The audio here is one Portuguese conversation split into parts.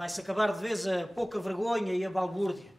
Vai-se acabar de vez a pouca vergonha e a balbúrdia.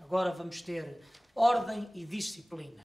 Agora vamos ter ordem e disciplina.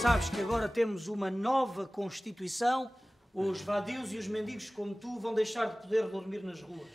Sabes que agora temos uma nova Constituição. Os vadios e os mendigos como tu vão deixar de poder dormir nas ruas.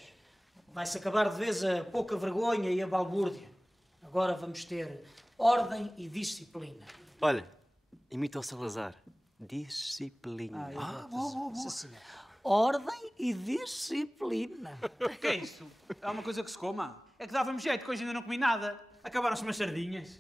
Vai-se acabar de vez a pouca vergonha e a balbúrdia. Agora vamos ter ordem e disciplina. Olha, imita o Salazar. Disciplina. Ah, boa, boa, boa. Ordem e disciplina. O que é isso? É uma coisa que se coma? É que dava-me jeito, que hoje ainda não comi nada. Acabaram-se umas sardinhas.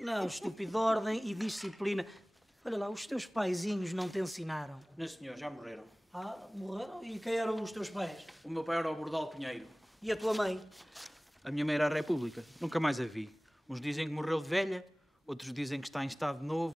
Não, estúpido, ordem e disciplina. Olha lá, os teus paizinhos não te ensinaram. Não, senhor, já morreram. Ah, morreram? E quem eram os teus pais? O meu pai era o Bordal Pinheiro. E a tua mãe? A minha mãe era a República. Nunca mais a vi. Uns dizem que morreu de velha, outros dizem que está em estado novo.